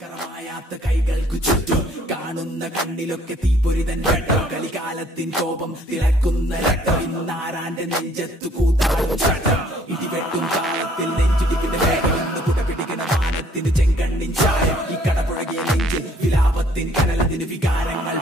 ചക്രമായാത്ത കൈകൾക്കു ചുറ്റും കാണുന്ന കണ്ണിലൊക്കെ തീപൊരിതൻ വെട്ടം കളികാലത്തിൻ കോപം തിളക്കുന്ന രക്തം. ഇന്നാരാന്റെ നെഞ്ചത്ത് കൂത്താറും ചട്ടം. ഇടിവെട്ടും കാലത്തിൽ നെഞ്ചിടിക്കുന്ന വേഗം. ഇന്ന് പുട പിടിക്കണ മാനത്തിന് ചെങ്കണ്ണിൻ ചായം. ഈ കടപുഴകിയ നെഞ്ചിൽ വിലാപത്തിൻ കനലതിന് വികാരങ്ങൾ